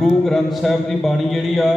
ਗੁਰੂ ਗ੍ਰੰਥ ਸਾਹਿਬ ਦੀ ਬਾਣੀ ਜਿਹੜੀ ਆ,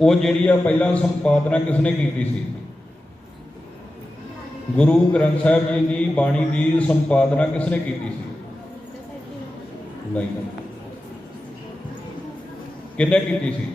ਉਹ ਜਿਹੜੀ ਆ ਪਹਿਲਾਂ ਸੰਪਾਦਨਾ ਕਿਸਨੇ ਕੀਤੀ ਸੀ? ਗੁਰੂ ਗ੍ਰੰਥ ਸਾਹਿਬ ਜੀ ਦੀ ਬਾਣੀ ਦੀ ਸੰਪਾਦਨਾ ਕਿਸਨੇ ਕੀਤੀ ਸੀ? ਨਹੀਂ ਕਿੰਨੇ ਕੀਤੀ ਸੀ?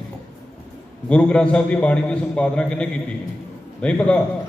ਗੁਰੂ ਗ੍ਰੰਥ ਸਾਹਿਬ ਦੀ ਬਾਣੀ ਦੀ ਸੰਪਾਦਨਾ ਕਿੰਨੇ ਕੀਤੀ? ਨਹੀਂ ਪਤਾ।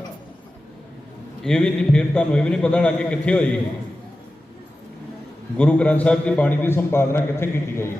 ਇਹ ਵੀ ਫਿਰ ਤੁਹਾਨੂੰ ਇਹ ਵੀ ਨਹੀਂ ਪਤਾ ਲੱਗ ਕਿ ਕਿੱਥੇ ਹੋਈ। ਗੁਰੂ ਗ੍ਰੰਥ ਸਾਹਿਬ ਦੀ ਬਾਣੀ ਦੀ ਸੰਪਾਦਨਾ ਕਿੱਥੇ ਕੀਤੀ ਗਈ ਹੈ?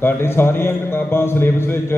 ਤੁਹਾਡੀ ਸਾਰੀਆਂ ਕਿਤਾਬਾਂ ਸਿਲੇਬਸ ਵਿੱਚ,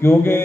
ਕਿਉਂਕਿ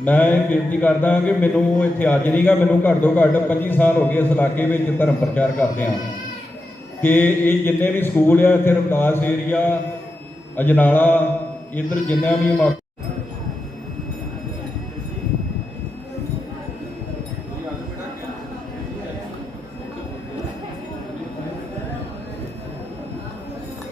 ਮੈਂ ਇਹ ਬੇਨਤੀ ਕਰਦਾ ਕਿ ਮੈਨੂੰ ਇੱਥੇ ਅੱਜ ਨਹੀਂਗਾ, ਮੈਨੂੰ ਘੱਟ ਤੋਂ ਘੱਟ 25 ਸਾਲ ਹੋ ਗਏ ਇਸ ਇਲਾਕੇ ਵਿੱਚ ਧਰਮ ਪ੍ਰਚਾਰ ਕਰਦੇ ਆ ਕਿ ਇਹ ਜਿੰਨੇ ਵੀ ਸਕੂਲ ਆ, ਇੱਥੇ ਰਮਦਾਸ ਏਰੀਆ ਅਜਨਾਲਾ, ਇੱਧਰ ਜਿੰਨਾ ਵੀ ਇਲਾਕਾ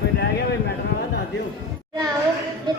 ਕੋਈ ਰਹਿ ਗਿਆ ਕੋਈ ਮੈਟਰ ਵਾਲਾ ਦੱਸ ਦਿਓ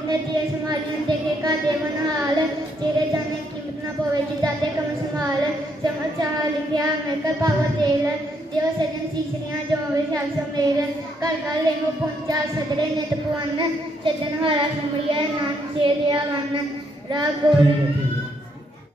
ਰਾਓ ਜਿਤਨੇ ਜੀ ਸਮਾਜ ਨੂੰ ਦੇਖੇ ਕਾਦੇ ਮਨਹਾਲ ਤੇਰੇ ਜਾਣੇ ਕੀਮਤ ਨਾ ਪਵੇ ਜਿੱਦਾਂ ਦੇ ਕਮ ਸੰਭਾਲ। ਸਮਝ ਚਾਹ ਲਿਖਿਆ ਮੈਂ ਕਰ ਪਾਵਾ ਤੇਲ। ਜਿਉ ਸਜਣ ਸੀਸਰੀਆਂ ਜੋ ਵੇ ਖਿਆਲ ਸਮੇਲ ਘਰ ਘਰ ਲੈ ਹੋ ਪਹੁੰਚਾ ਸਦਰੇ ਨਿਤ ਪਵਨ ਸਜਣ ਹਾਰਾ ਸਮੜਿਆ ਨਾਮ ਸੇ ਲਿਆ ਵਨ। ਰਾਗ ਗੋਰੀ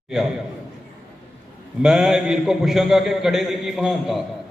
ਗਿਆ ਮੈਂ ਵੀਰ ਕੋ ਪੁੱਛਾਂਗਾ ਕਿ ਕੜੇ ਦੀ ਕੀ ਮਹਾਨਤਾ?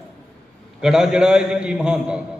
ਕੜਾ ਜਿਹੜਾ ਇਹਦੀ ਕੀ ਮਹਾਨਤਾ?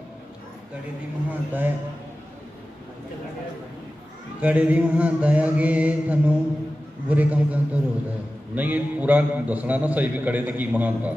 ਕੜੇ ਦੀ ਮਹਾਨਤਾ ਹੈ। ਕੜੇ ਦੀ ਮਹਾਨਤਾ ਹੈ ਕਿ ਸਾਨੂੰ ਬੁਰੇ ਕੰਮ ਕਰਨ ਤੋਂ ਰੋਕਦਾ ਹੈ। ਨਹੀਂ ਇਹ ਪੂਰਾ ਦੱਸਣਾ ਨਾ ਸਹੀ ਵੀ ਕੜੇ ਦੀ ਕੀ ਮਹਾਨਤਾ।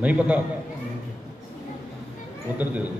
ਨਹੀਂ ਪਤਾ। ਉਧਰ ਦੇ ਦਿਓ।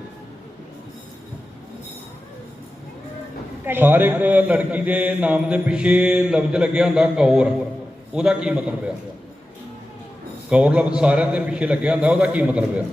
ਹਰ ਇੱਕ ਲੜਕੀ ਦੇ ਨਾਮ ਦੇ ਪਿੱਛੇ ਲਫ਼ਜ਼ ਲੱਗਿਆ ਹੁੰਦਾ ਕੌਰ। ਉਹਦਾ ਕੀ ਮਤਲਬ ਆ? ਕੌਰ ਲਫ਼ਜ਼ ਸਾਰਿਆਂ ਦੇ ਪਿੱਛੇ ਲੱਗਿਆ ਹੁੰਦਾ ਉਹਦਾ ਕੀ ਮਤਲਬ ਆ?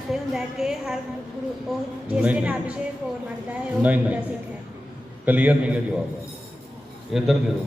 ਸਿੰਘ ਸ਼ਬਦ ਦਾ ਅਰਥ ਇਹ ਹੁੰਦਾ ਹੈ ਕਿ ਹਰ ਗੁਰੂ ਉਹ ਜਿਸ ਨਹੀਂ, ਦੇ ਨਹੀਂ। ਨਾਮ ਪਿਛੇ ਕੋਟ ਲੱਗਦਾ ਹੈ ਉਹ ਨਹੀਂ, ਪੂਰਾ ਨਹੀਂ। ਸਿੱਖ ਹੈ। ਕਲੀਅਰ ਨਹੀਂ ਹੈ ਜਵਾਬ। ਇੱਧਰ ਦੇ ਦਿਓ।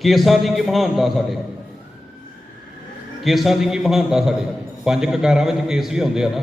ਕੇਸਾਂ ਦੀ ਕੀ ਮਹਾਨਤਾ ਸਾਡੇ? ਕੇਸਾਂ ਦੀ ਕੀ ਮਹਾਨਤਾ ਸਾਡੇ? ਪੰਜ ਕਕਾਰਾਂ ਵਿੱਚ ਕੇਸ ਵੀ ਹੁੰਦੇ ਆ ਨਾ।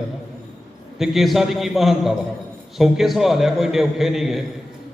ਤੇ ਕੇਸਾਂ ਦੀ ਕੀ ਮਹਾਨਤਾ ਵਾ? ਸੌਖੇ ਸਵਾਲ ਆ ਕੋਈ ਡੇ ਔਖੇ ਨਹੀਂ ਗਏ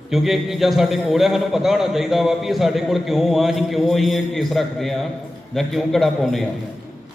ਕਿਉਂਕਿ ਇਹ ਚੀਜ਼ਾਂ ਸਾਡੇ ਕੋਲ ਆ ਸਾਨੂੰ ਪਤਾ ਹੋਣਾ ਚਾਹੀਦਾ ਵਾ ਵੀ ਇਹ ਸਾਡੇ ਕੋਲ ਕਿਉਂ ਆ ਅਸੀਂ ਕਿਉਂ ਅਸੀਂ ਇਹ ਕੇਸ ਰੱਖਦੇ ਆ ਜਾਂ ਕਿਉਂ ਘੜਾ ਪਾਉਂਦੇ ਆ।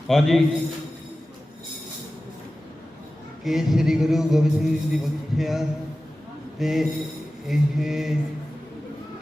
ਹਾਂਜੀ। ਕਿ ਸ੍ਰੀ ਗੁਰੂ ਗੋਬਿੰਦ ਸਿੰਘ ਜੀ ਦੀ ਬਖਸ਼ਿਆ ਤੇ ਇਹ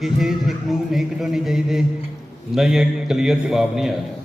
ਕਿਸੇ ਸਿੱਖ ਨੂੰ ਨਹੀਂ ਕਢਾਉਣੀ ਚਾਹੀਦੇ। ਨਹੀਂ ਇਹ ਕਲੀਅਰ ਜਵਾਬ ਨਹੀਂ ਆਇਆ।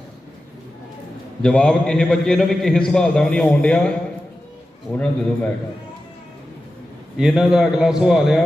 ਜਵਾਬ ਕਿਸੇ ਬੱਚੇ ਨੂੰ ਵੀ ਕਿਸੇ ਸਵਾਲ ਦਾ ਨਹੀਂ ਆਉਣ ਡਿਆ। ਉਹਨਾਂ ਨੂੰ ਦੇ ਦਿਓ ਮੈਂ ਇਹਨਾਂ ਦਾ ਅਗਲਾ ਸਵਾਲ ਆ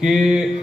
ਕਿ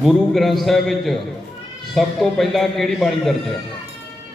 ਗੁਰੂ ਗ੍ਰੰਥ ਸਾਹਿਬ ਵਿੱਚ ਸਭ ਤੋਂ ਪਹਿਲਾਂ ਕਿਹੜੀ ਬਾਣੀ ਦਰਜ ਹੈ?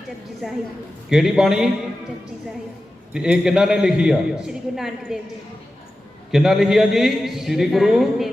ਜਪਜੀ ਸਾਹਿਬ। ਕਿਹੜੀ ਬਾਣੀ? ਜਪਜੀ ਸਾਹਿਬ। ਤੇ ਇਹ ਕਿਹਨਾਂ ਨੇ ਲਿਖੀ ਆ? ਸ੍ਰੀ ਗੁਰੂ ਨਾਨਕ ਦੇਵ ਜੀ। ਕਿਹਨਾਂ ਲਿਖੀ ਆ ਜੀ? ਸ੍ਰੀ ਗੁਰੂ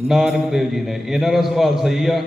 ਨਾਨਕ ਦੇਵ ਜੀ। ਨੇ। ਇਹਨਾਂ ਦਾ ਸਵਾਲ ਸਹੀ ਆ।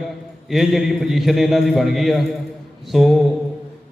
ਇਹ ਜਿਹੜੀ ਪੋਜੀਸ਼ਨ ਇਹਨਾਂ ਦੀ ਬਣ ਗਈ ਆ। ਸੋ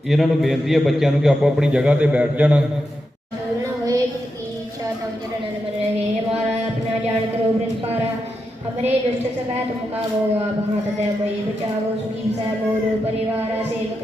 ਇਹਨਾਂ ਨੂੰ ਬੇਨਤੀ ਹੈ ਬੱਚਿਆਂ ਨੂੰ ਕਿ ਆਪੋ ਆਪਣੀ ਜਗ੍ਹਾ ਤੇ ਬੈਠ ਜਾਣ।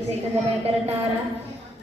सिख समय कर तारा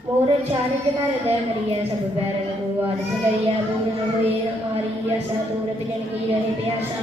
मोर चार जगह दे करिया सब बैर गुआद सगरिया दूर न होए हमारी आशा दूर जन की रहे प्यासा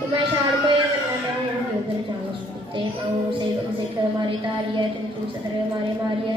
तुम्हें शार कोई अगर न हो जो चाहो सुनते कहूँ सेवक सिख हमारी तारिया तुम तू सदर हमारे मारिया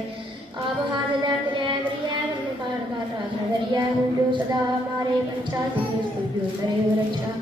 आप हाथ दर्द ले करिया हमने कान का प्रार्थना करिया हो जो सदा हमारे पंचा जो करे हो रक्षा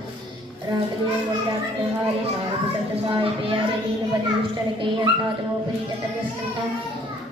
राग लियो मंडा हारे सार सत साय प्यारे दीन बन दुष्टन के अंता तमो परी ततर संता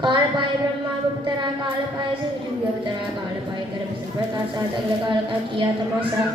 काल पाए ब्रह्मा गुप्तरा काल पाए सिंह जुग अवतरा काल पाए कर प्रकाशा अग्र काल का किया तमाशा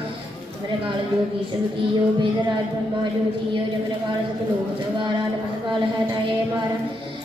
जमन काल जोगी सब कियो वेद राज ब्रह्मा जो जियो जमन काल सब लोग सवारा नमन काल है ताये मारा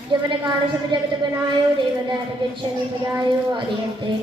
जमन काल सब जगत बनायो देवदान जक्षनि बजायो आदि अंते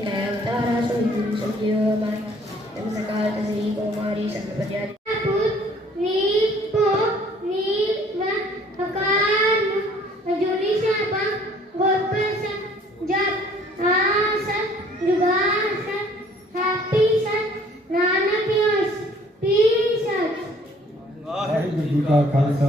ਕਾ ਖਾਲਸਾ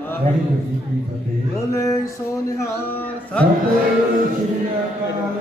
ਵਾਹਿਗੁਰੂ ਜੀ ਕੀ ਫਤਿਹ। ਬੋਲੇ ਸੋ ਨਿਹਾਲ ਸਤਿ ਸ਼੍ਰੀ ਅਕਾਲ।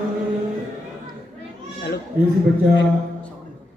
ਇਹ ਸੀ ਬੱਚਾ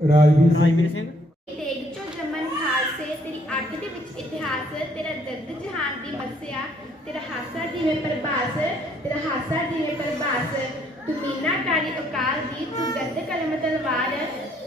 ਰਾਜਵੀਰ ਸਿੰਘ। ਤੇਗ ਚੋਂ ਜੰਮਨ ਖਾਲਸੇ ਤੇਰੀ ਅੱਖ ਦੇ ਵਿੱਚ ਇਤਿਹਾਸ ਤੇਰਾ ਦਰਦ ਜਹਾਨ ਦੀ ਮੱਸਿਆ ਤੇਰਾ ਹਾਸਾ ਜਿਵੇਂ ਪ੍ਰਭਾਸ ਤੇਰਾ ਹਾਸਾ ਜਿਵੇਂ ਪ੍ਰਭਾਸ। ਤੂੰ ਮੀਨਾਕਾਰੀ ਅਕਾਲ ਦੀ ਤੂੰ ਦਰਦ ਕਲਮ ਤਲਵਾਰ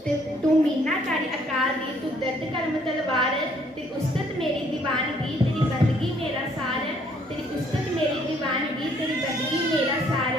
ਤੇ ਤੂੰ ਮੀਨਾਕਾਰੀ ਅਕਾਲ ਦੀ ਤੂੰ ਦਰਦ ਕਲਮ ਤਲਵਾਰ ਤੇ ਉਸਤਤ ਮੇਰੀ ਦੀਵਾਨਗੀ ਤੇਰੀ ਬੰਦਗੀ ਮੇਰਾ ਸਾਰ ਤੇਰੀ ਉਸਤਤ ਮੇਰੀ ਦੀਵਾਨਗੀ ਤੇਰੀ ਬੰਦਗੀ ਮੇਰਾ ਸਾਰ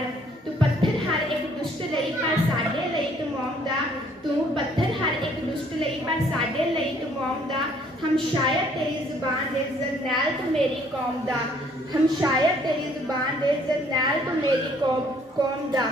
ਤੂੰ ਪੱਥਰ ਹਰ ਇੱਕ ਦੁਸ਼ਟ ਲਈ, ਪਰ ਸਾਡੇ ਲਈ ਤੂੰ ਮੌਮ ਦਾ ਤੂੰ ਪੱਥਰ ਹਰ ਇੱਕ ਦੁਸ਼ਟ ਲਈ, ਪਰ ਸਾਡੇ ਲਈ ਤੂੰ ਮੌਮ ਹਮ ਸ਼ਾਇਦ ਤੇਰੀ ਜ਼ੁਬਾਨ ਦੇ ਜ਼ਰਨੈਲ ਤੂੰ ਮੇਰੀ ਕੌਮ ਦਾ। ਹਮ ਸ਼ਾਇਦ ਤੇਰੀ ਜ਼ੁਬਾਨ ਦੇ ਜ਼ਰਨੈਲ ਤੂੰ ਮੇਰੀ ਕੌਮ ਕੌਮ ਦਾ।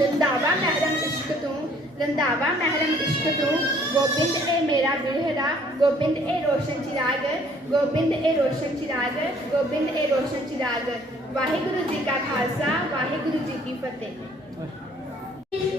ਰੰਧਾਵਾ ਮਹਿਰਮ ਇਸ਼ਕ ਤੂੰ ਰੰਧਾਵਾ ਮਹਿਰਮ ਇਸ਼ਕ ਤੂੰ ਗੋਬਿੰਦ ਏ ਮੇਰਾ ਬਿਰਹਰਾ ਗੋਬਿੰਦ ਏ ਰੋਸ਼ਨ ਚਿਰਾਗ ਗੋਬਿੰਦ ਏ ਰੋਸ਼ਨ ਚਿਰਾਗ ਗੋਬਿੰਦ ਏ ਰੋਸ਼ਨ ਚਿਰਾਗ। ਵਾਹਿਗੁਰੂ ਜੀ ਕਾ ਖਾਲਸਾ ਵਾਹਿਗੁਰੂ ਜੀ ਕੀ ਫਤਿਹ।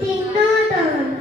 ਤਿੰਨੋਂ ਦਾਨ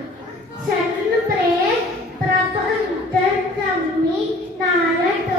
ਸਰਨ ਪ੍ਰੇ ਪ੍ਰਭ ਅੰਤਰ ਜਮੀ ਨਾਰਦ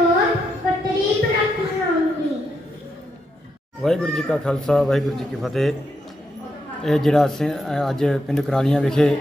ਪਤਰੀ ਪ੍ਰਖਨਾਮੀ ਵਾਹਿਗੁਰੂ ਜੀ ਕਾ ਖਾਲਸਾ ਵਾਹਿਗੁਰੂ ਜੀ ਕੀ ਫਤਿਹ। ਇਹ ਜਿਹੜਾ ਅੱਜ ਪਿੰਡ ਕਰਾਲੀਆਂ ਵਿਖੇ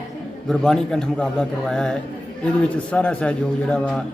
ਗੁਰਬਾਣੀ ਕੰਠ ਮੁਕਾਬਲਾ ਕਰਵਾਇਆ ਹੈ ਇਹਦੇ ਵਿੱਚ ਸਾਰਾ ਸਹਿਯੋਗ ਜਿਹੜਾ ਵਾ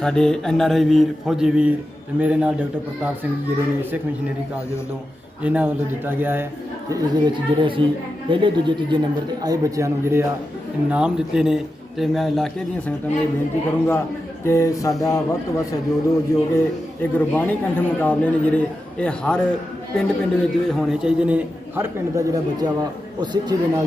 ਸਾਡੇ ਐਨ ਆਰ ਆਈ ਵੀਰ, ਫੌਜੀ ਵੀਰ ਤੇ ਮੇਰੇ ਨਾਲ ਡਾਕਟਰ ਪ੍ਰਤਾਪ ਸਿੰਘ ਜੀ ਜਿਹੜੇ ਨੇ ਸਿੱਖ ਮਿਸ਼ਨਰੀ ਕਾਲਜ ਵੱਲੋਂ ਇਹਨਾਂ ਵੱਲੋਂ ਦਿੱਤਾ ਗਿਆ ਹੈ ਤੇ ਦੇ ਵਿੱਚ ਜਿਹੜੇ ਅਸੀਂ ਪਹਿਲੇ, ਦੂਜੇ, ਤੀਜੇ ਨੰਬਰ ਤੇ ਆਏ ਬੱਚਿਆਂ ਨੂੰ ਜਿਹੜੇ ਆ ਇਨਾਮ ਦਿੱਤੇ ਨੇ ਤੇ ਮੈਂ ਇਲਾਕੇ ਦੀਆਂ ਸੰਗਤਾਂ ਨੂੰ ਇਹ ਬੇਨਤੀ ਕਰੂੰਗਾ ਕਿ ਸਾਡਾ ਵੱਧ ਤੋਂ ਵੱਧ ਸਹਿਯੋਗ ਦਿਓ ਜੋ ਕਿ ਇਹ ਗੁਰਬਾਣੀ ਕੰਠ ਮੁਕਾਬਲੇ ਨੇ ਜਿਹੜੇ ਇਹ ਹਰ ਪਿੰਡ ਪਿੰਡ ਵਿੱਚ ਹੋਣੇ ਚਾਹੀਦੇ ਨੇ ਹਰ ਪਿੰਡ ਦਾ ਜਿਹੜਾ ਬੱਚਾ ਵਾ ਉਹ ਸਿੱਖੀ ਦੇ ਨਾਲ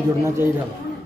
ਜੁੜਨਾ ਚਾਹੀਦਾ ਵਾ।